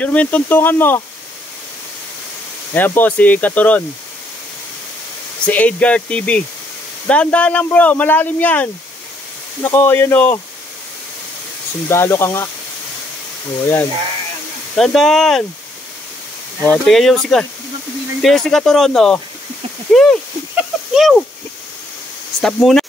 Picture mo yung tuntungan mo. Ayan po, si Katuron. Si Edgar TV. Dahan-dahan lang bro, malalim yan. Nako, yun o. Sundalo ka nga. O, yan. Dahan-dahan. O, tingnan yung si, Ka- tingnan si Katuron o. Ew! Stop muna.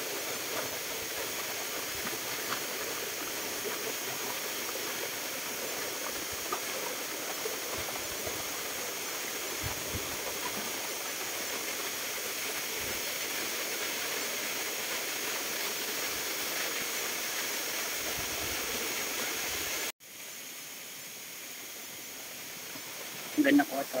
Ganda ko ito.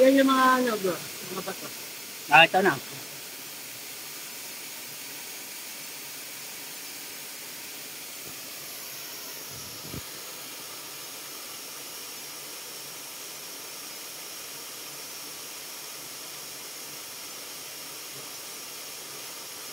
Yan yung mga ano bro, mga bato. Ah, ito na.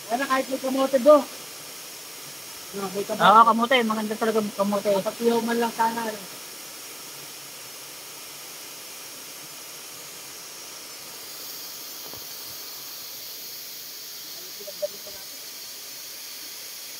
Ano kahit may kamote bro. No, may kamote. Oo, kamote. Maganda talaga kamote. Kapatiyaw man lang sana. ano.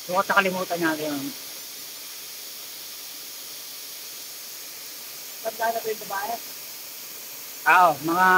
Huwag nakalimutan natin. Tanda na ba yung babae? Oo, mga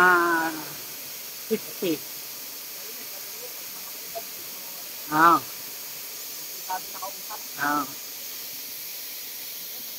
50. Oo. Sabi na kausap, Oo.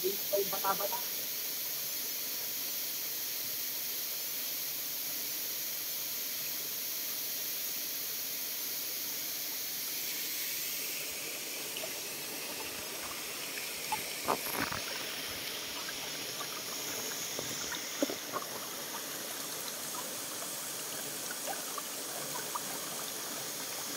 hindi na pa yung bata-bata.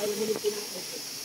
ay huli po ng.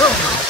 Boom!